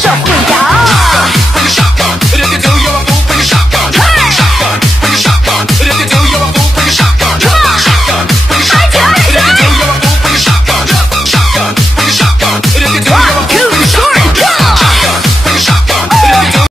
shuffle.